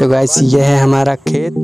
तो गैस ये है हमारा खेत।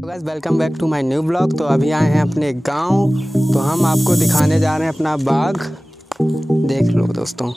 तो welcome back to my new blog तो अभी आए हैं अपने गाँव। तो हम आपको दिखाने जा रहे हैं अपना बाग। देख लो दोस्तों।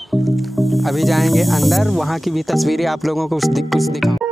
अभी जाएँगे अंदर। वहाँ की भी तस्वीरें आप लोगों को कुछ दिखाऊँ।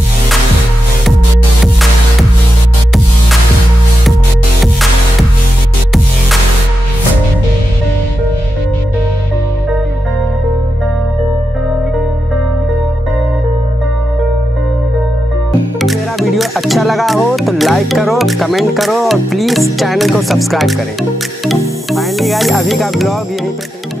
वीडियो अच्छा लगा हो तो लाइक करो कमेंट करो और प्लीज़ चैनल को सब्सक्राइब करें। फाइनली गाइस अभी का ब्लॉग यहीं पे